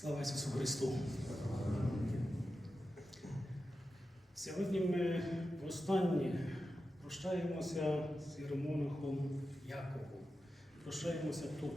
Слава Ісусу Христу! Сьогодні ми востаннє прощаємося з Єромонахом Яковом. Прощаємося тут,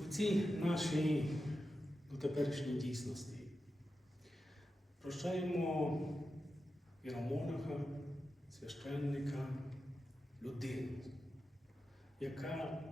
у цій нашій дотеперішній дійсності. Прощаємо Єромонаха, священника, людину, яка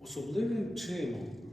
особливим чином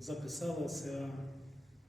записалася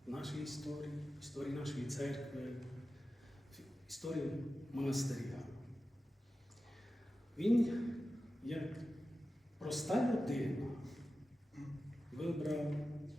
в нашій історії, в історії нашої церкви, в історії монастиря. Він, як проста людина, вибрав,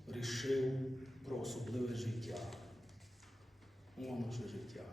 рішив про особливе життя, монаше життя.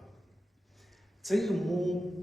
Це йому,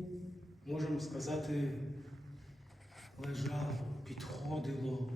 можемо сказати, лежало, підходило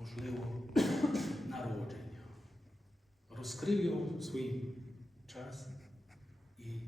можливо, народження. Розкрив його в свій час і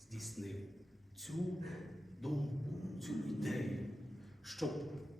здійснив цю думку, цю ідею, щоб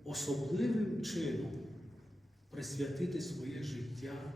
особливим чином присвятити своє життя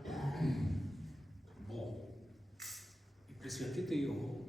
Богу і присвятити його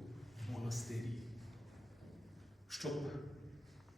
в монастирі, щоб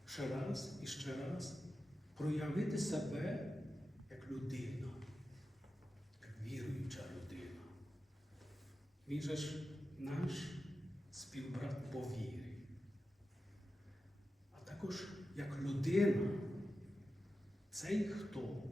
ще раз і ще раз проявити себе людина, віруюча людина. Він же ж наш співбрат по вірі. А також як людина, цей, хто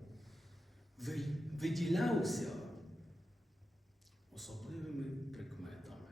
виділявся особливими прикметами.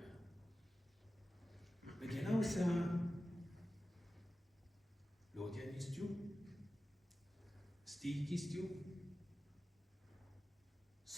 Виділявся людяністю, стійкістю,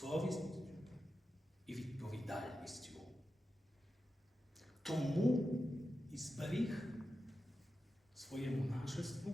совістю і відповідальністю. Тому і зберіг своє монашество,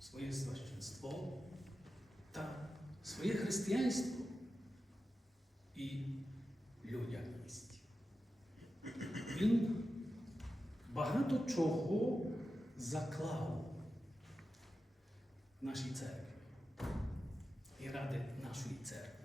своє священство та своє християнство і людяність. Він багато чого заклав в нашій церкві і ради нашої церкви.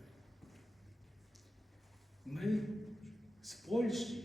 Ми з Польщі,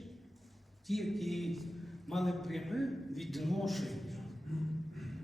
ті, які мали пряме відношення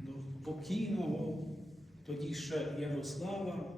до покійного, тоді ще Ярослава,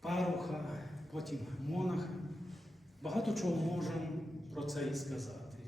паруха, потім монаха, багато чого можемо про це і сказати.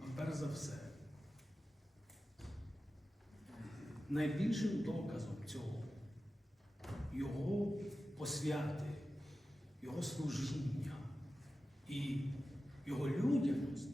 І перш за все, найбільшим доказом цього його посвяти, його служіння і його людяність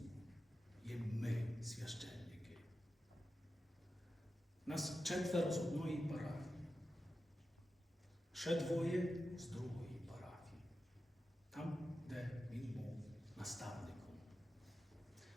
є ми, священники. Нас четверо з одної парафії, ще двоє з другої парафії, там, де він був наставником.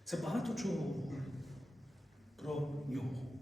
Це багато чого говорить про нього.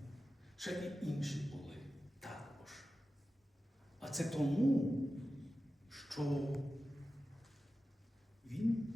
Ще і інші були також. А це тому, що він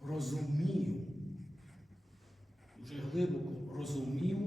розумів, дуже глибоко розумів,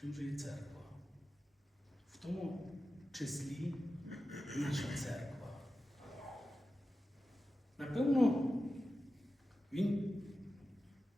чим же є церква. В тому числі наша церква. Напевно, він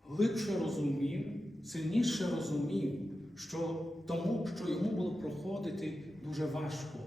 глибше розумів, сильніше розумів, що тому, що йому було проходити дуже важко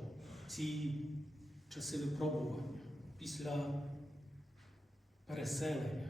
ці часи випробування після переселення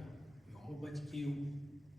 його батьків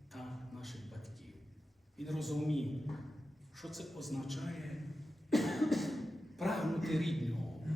та наших батьків. Він розумів, що це означає прагнути рідного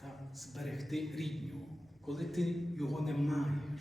та зберегти рідного, коли ти його не маєш.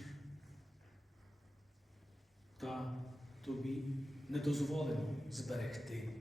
Та тобі не дозволено зберегти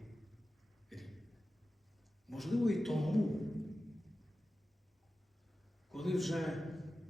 рід. Можливо, і тому, коли вже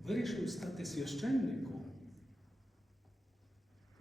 вирішив стати священником,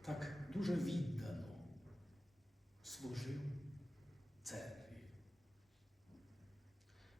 так дуже віддано служив церкві,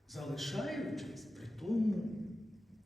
залишаючись при тому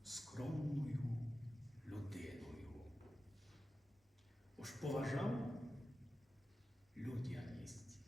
скромною людиною. Бо поважав людяність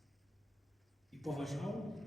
і поважав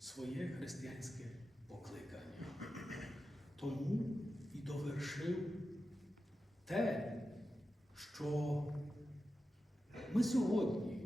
своє християнське покликання. Тому і довершив те, що ми сьогодні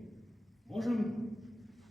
можемо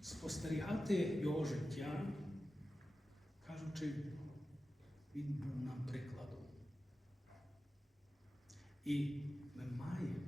спостерігати його життя, кажучи, він був нам прикладом. І ми маємо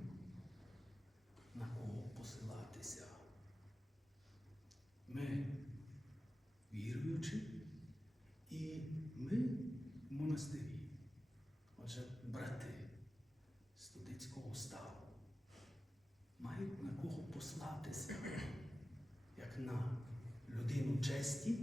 на кого посилатися. Ми віруючі, і ми в монастирі. Отже, брати студицького ставу мають на кого послатися, як на людину честі,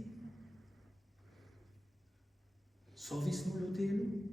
совісну людину,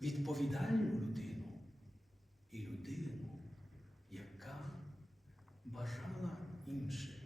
відповідальну людину і людину, яка бажала інше.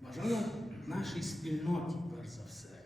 Бажала нашій спільноті, перш за все,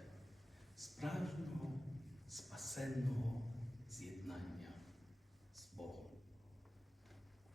справжнього send.